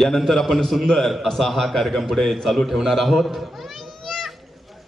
यानंतर आपण सुंदर असा हा कार्यक्रम पुढे चालू ठेवणार आहोत.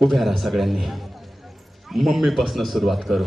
उभ्या राहा सगळ्यांनी. मम्मीपासून सुरुवात करू.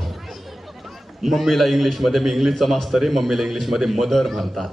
मम्मीला इंग्लिशमध्ये मी इंग्लिशचा मास्तर आहे मम्मीला इंग्लिशमध्ये मदर म्हणतात.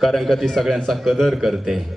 कारण का ती सगळ्यांचा कदर करते.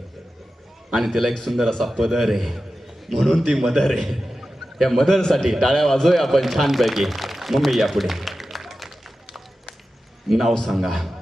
आणि तिला एक सुंदर असा पदर आहे. म्हणून ती मदर आहे. या मदरसाठी टाळ्या वाजवूया आपण छानपैकी. मम्मी या पुढे. नाव सांगा.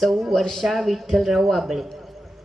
सौ वर्षा विठ्ठलराव आबळे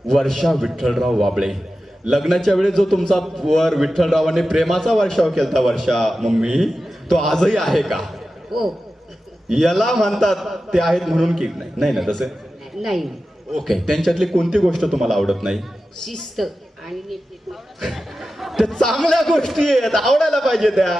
वर्षा विठ्ठलराव वाबळे. लग्नाच्या वेळेस जो तुमचा वर विठ्ठलरावाने प्रेमाचा वर्षाव केलता वर्षा मम्मी तो आजही आहे का? हो. याला म्हणतात ते आहेत म्हणून की नाही? नाही ना तसे? नाही. ओके त्यांच्यातली कोणती गोष्ट तुम्हाला आवडत नाही? शिस्त आणि. त्या चांगल्या गोष्टी आहेत आवडायला पाहिजे त्या.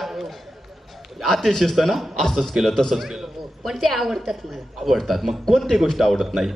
अतिशिस्त ना? असंच केलं तसंच केलं. हो पण ते आवडतात मला. आवडतात. मग कोणती गोष्ट आवडत नाही?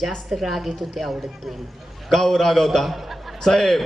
जास्त राग येतो ते आवडत नाही. का हो रागवता. साहेब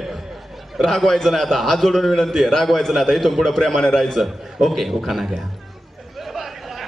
रागवायचं नाही आता. हात जोडून विनंती आहे. रागवायचं नाही आता. इथून पुढे प्रेमाने राहायचं. ओके उखाना घ्या.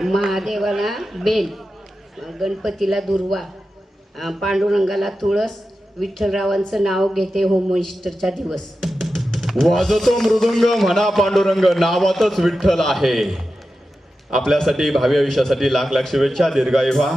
महादेवाला बेल गणपतीला दुर्वा पांडुरंगाला तुळस विठ्ठलरावांचं नाव घेते होम इस्टरचा दिवस. वाजतो मृदुंग म्हणा पांडुरंग नावातच विठ्ठल आहे. आपल्यासाठी भावी आयुष्यासाठी लाख लाख शुभेच्छा दीर्घायू व्हा.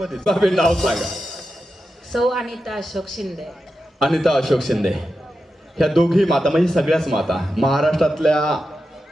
भाभी नाव सांगा. सौ अनिता अशोक शिंदे. अनिता अशोक शिंदे. ह्या दोघी माता म्हणजे सगळ्याच माता महाराष्ट्रातल्या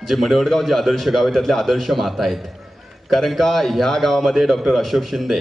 जे मडेवडगाव जे आदर्श गाव आहे त्यातल्या आदर्श माता आहेत. कारण का ह्या गावामध्ये डॉक्टर अशोक शिंदे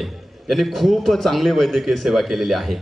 यांनी खूप चांगली वैद्यकीय सेवा केलेली आहे.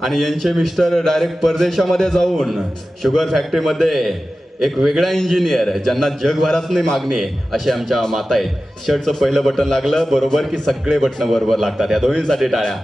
आणि यांचे मिस्टर डायरेक्ट परदेशामध्ये जाऊन शुगर फॅक्टरीमध्ये एक वेगळा इंजिनियर ज्यांना जगभरात नाही मागणी आहे असे आमच्या माता आहेत. शर्टचं पहिलं बटन लागलं बरोबर की सगळे बटन बरोबर लागतात या दोन्हींसाठी टाळ्या.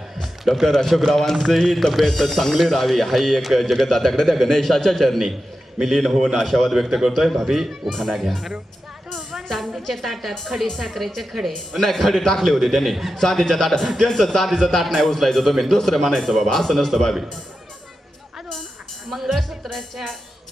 डॉक्टर अशोकरावांचीही तब्येत चांगली राहावी हाही एक जगतदात्याकडे त्या गणेशाच्या चरणी. मी लीन होऊन आशावाद व्यक्त करतोय. भाभी उखाना घ्या. चांदीच्या ताटात खडी साखरेचे खडे. नाही खडे टाकले होते त्यांनी. चांदीच्या ताटात त्यांचं चांदीचं ताट नाही उचलायचं तुम्ही. दुसरं म्हणायचं बाबा असं नसतं भाभी. मंगळसूत्राच्या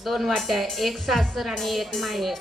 दोन वाट्या एक सासर आणि एक माहेर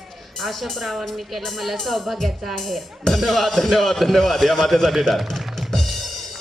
अशोकरावांनी केलं मला सौभाग्याचा आहे. धन्यवाद धन्यवाद धन्यवाद. या मातेसाठी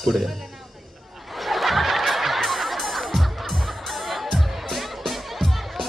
पुढे या.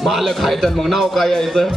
मालक आहे तर मग नाव काय यायचं?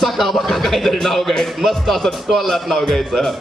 सका बका काहीतरी नाव घ्यायचं. मस्त असं टोलात नाव घ्यायचं.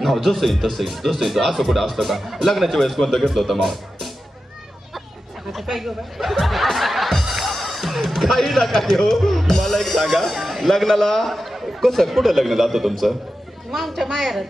नाव जसं येईल तसं येईल जसं येईल. असं कुठं असतं का? लग्नाच्या वेळेस कोणतं घेतलं होतं माव? काही नका घेऊ. मला एक सांगा लग्नाला कसं कुठं लग्न जातं तुमचं? आमच्या माहेरात.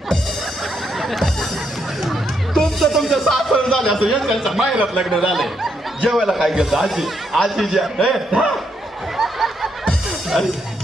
तुमचं तुमचं सासर झाले असं यांच्या माहेरात लग्न झाले. जेवायला काय घेतलं आजी आजी ज्या हा.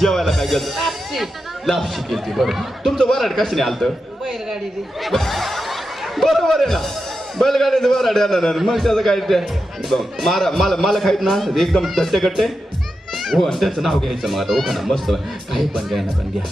जेवायला काय घेतलं लापशी. केली बरोबर तुमचं वराड कशाने आलतं? बैलगाडी बरोबर आहे ना. बैलगाडीत वराड येणार ना. मग त्याचं काय ते? मारा मला मला खाईत ना एकदम धट्टे कट्टे हो आणि त्याचं नाव घ्यायचं मग आता. ओखाना मस्त. काही पण घ्या ना पण घ्या.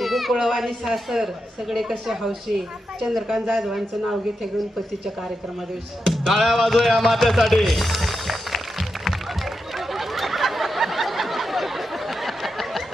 गोकुळवाणी सासर सगळे कसे हौशी. चंद्रकांत जाधवांचं नाव घेते गणपतीच्या कार्यक्रमा दिवशी. टाळ्या वाजव या मात्यासाठी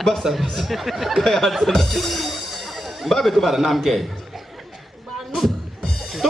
बस बस. काय अडचण. बाबे तुम्हारा नाम क्या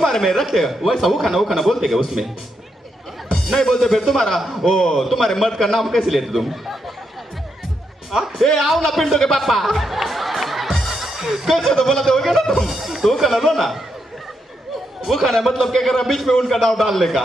तुम्हारे में रखे वैसा उखाना उखाना बोलते क्या उसमें नहीं बोलते फिर तुम्हारा ओ तुम्हारे मर्द का नाम कैसे लेते तुम आ? ए आओ ना पिंटो के पापा कैसे तो बोला तो हो गया ना तुम तो उखाना लो ना उखाना मतलब क्या कर रहा बीच में उनका नाव डालने का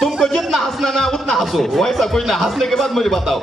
तुमको जितना हंसना ना उतना हंसो वैसा कुछ ना हंसने के बाद मुझे बताओ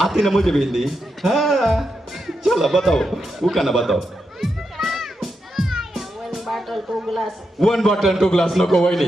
आती ना मुझे भी हिंदी हाँ चलो बताओ वो कहना बताओ बाटल तो glass one bottle two glass नको वहिनी.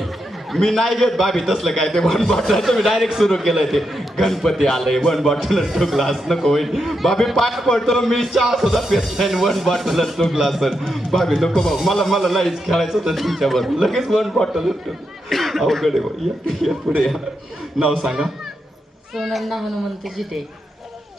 मी नाही घेत बाबी तसलं काय ते वन बॉटल तुम्ही डायरेक्ट सुरू केलंय ते. गणपती आलंय वन बॉटल टू ग्लास नको वहिनी. बाबी पाठ पडतो मी चहा सुद्धा पेत नाही वन बॉटल टू ग्लास बाबी नको बाबा मला मला नाहीच खेळायचं होतं तुमच्यावर लगेच वन बॉटल अवघड. या पुढे या. नाव सांगा. सोनन्ना हनुमंत जिते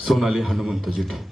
सोनाली हनुमंत जिठे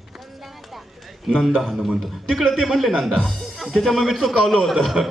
नंदा हनुमंत. तिकडे ते म्हणले नंदा. त्याच्यामुळे मी चुकावलं होतं.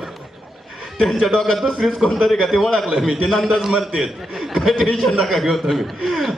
त्यांच्या डोक्यात दुसरीच कोणतरी का ते ओळखलं मी ते नंदाच म्हणते काय टेन्शन नका घेऊ तुम्ही.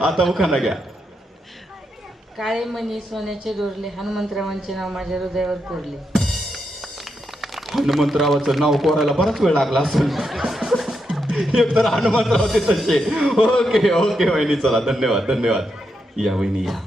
आता उखाना घ्या. काळे मणी सोन्याचे डोरले हनुमंतरावांचे नाव माझ्या हृदयावर कोरले. हनुमंतरावाचं नाव कोरायला बराच वेळ लागला असेल. एक तर हनुमंतराव ते तसे. ओके ओके वहिनी चला धन्यवाद धन्यवाद. या वहिनी या.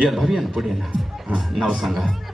या भाभी या ना पुढे ना. हा नाव सांगा.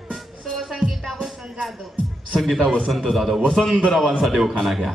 संगीता वसंत जाधव वसंतरावांसाठी उखाणा घ्या.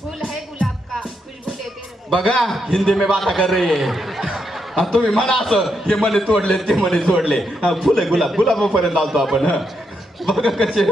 फूल है गुलाब का? खुशबू लेते रहो बघा हिंदी में बाता कर रही है हा, तुम्ही म्हणा असं. हे म्हणे तोडले ते जोडले हा फुल गुलाब गुलाबापर्यंत आलतो आपण बघा कसे.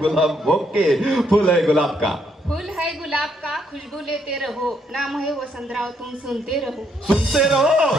गुलाब ओके. फुल आहे गुलाब का? फूल है गुलाब का? खुशबू लेते रहो. नाम है वसंतराव तुम सुनते रहो. सुनते रहो.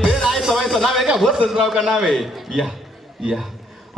हे राय सवायचं नाव आहे का? वसंतराव का नाव आहे? या या.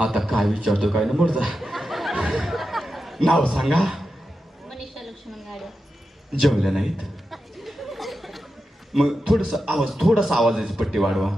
आता काय विचारतो काय ना मोरचा नाव सांगा. मनीषा लक्ष्मण गाडे. जेवल्या नाहीत? मग थोडस आवाज थोडासा आवाजाची पट्टी वाढवा.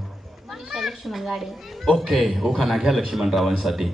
मनीषा लक्ष्मण गाडे. ओके उखाणा घ्या लक्ष्मणरावांसाठी.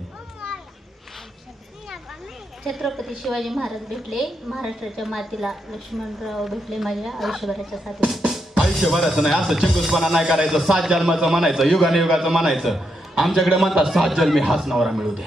छत्रपती शिवाजी महाराज भेटले महाराष्ट्राच्या मातीला लक्ष्मणराव भेटले माझ्या आयुष्यभराच्या साथीला. आयुष्यभराचं नाही असं चिंगूसपणा नाही करायचं सात जन्माचं म्हणायचं युगाने युगाचं म्हणायचं. आमच्याकडे म्हणतात सात जन्मी हाच नवरा मिळू दे.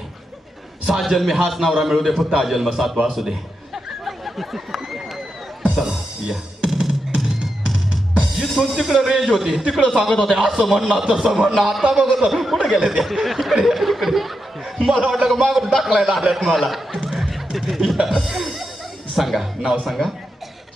सात जन्मी हाच नवरा मिळू दे फक्त हा जन्म सातवा असू दे. चला या. जिथून तिकडे रेंज होती तिकडे सांगत होते असं म्हणणं तसं म्हणणं आता बघत होतो. कुठे गेले ते. मला वाटलं का मागून टाकलाय आल्यात मला. सांगा नाव सांगा.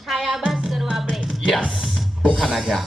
छाया भास्कर वाबळे. यस उखाणा घ्या.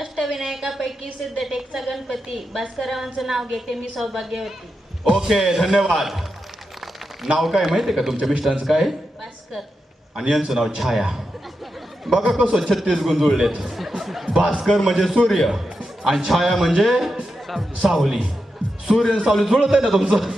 अष्टविनायकापैकी सिद्धटेकचा गणपती. भास्कररावांचं नाव घेते मी सौभाग्यवती. ओके धन्यवाद. नाव काय माहितीये का तुमच्या मिस्टरांचं काय? आहे? भास्कर. आणि यांचं नाव छाया. बघा कसं छत्तीस गुण जुळलेत. भास्कर म्हणजे सूर्य आणि छाया म्हणजे सावली. सूर्य आणि सावली जुळत आहे ना तुमचं?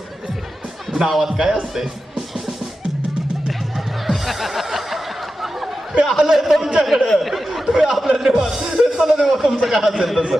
नावात काय असते आलंय तुमच्याकडं. आपल्या निवास चला निवास तुमचं काय असेल तसं.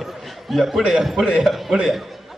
या पुढे या पुढे या पुढे या.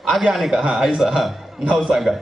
आगे आणि का? हा आईसा हा. नाव सांगा.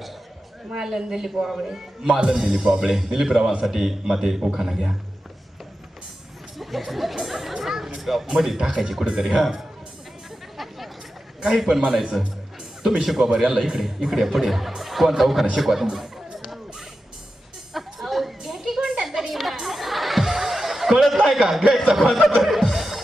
मालन दिलीप वावळे मालन दिलीप बाबळे दिलीप रावांसाठी मते उखाणा घ्या. मध्ये टाकायची कुठेतरी हा. काही पण म्हणायचं. तुम्ही शिकवा बरं याला इकडे इकडे पुढे. या. कोणता उखाणा शिकवा तुम्ही. कळत नाही का? घ्यायचा कोणता तरी.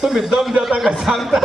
तुम्ही दम देता का सांगता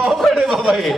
अवघड आहे बाबा हे.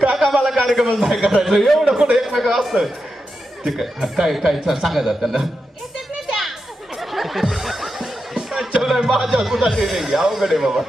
काका मला कार्यक्रमच नाही करायचं. एवढं कुठं एकमेक असतं? ठीक आहे. काय काय सांगा जात त्यांना. चला माझ्या कुठाची नाही. अवघड आहे बाबा.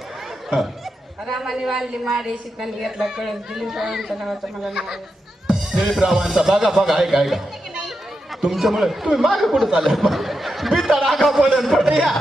हा. रामाने वाढली माडे शिकायला घेतला कळत दिलीप रावांच्या नावाचं मला नाव. दिलीप रावांचा. बघा बघा ऐका ऐका. तुमच्यामुळे तुम्ही मागे कुठे चालले. मी आगा बोलन पुढे या.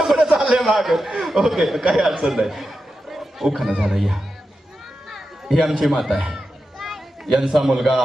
पुढे चालले मागे. ओके काही अडचण नाही. उखाणं झालं या. ही आमची माता आहे. यांचा मुलगा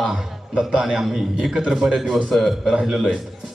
दत्ता आणि आम्ही एकत्र बरेच दिवस राहिलेलो आहेत.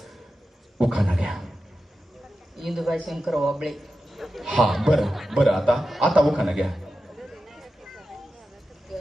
उखाणा घ्या. इंदुबाई शंकर वाबळे. हा बरं बरं आता आता उखाणा घ्या.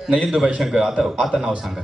नाही इंदुबाई शंकर आता आता नाव सांगा.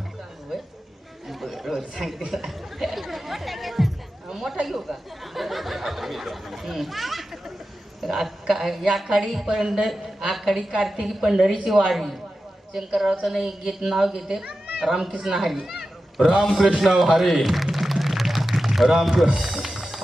बरं सांगते मोठा घेऊ का? आखाडी पंढर आखाडी कार्तिकी पंढरीची वारी शंकररावचं नाही गीत नाव घेते रामकृष्ण हरी. रामकृष्ण हरे. राम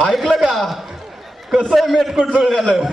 ऐकलं का? कसं मेटकूट जुळल्यालं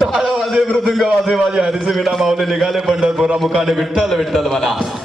टाळा वाजे मृदुंग वाजे माझे हरिचे विना मावले निघाले पंढरपुरा मुखाने विठ्ठल विठ्ठल म्हणा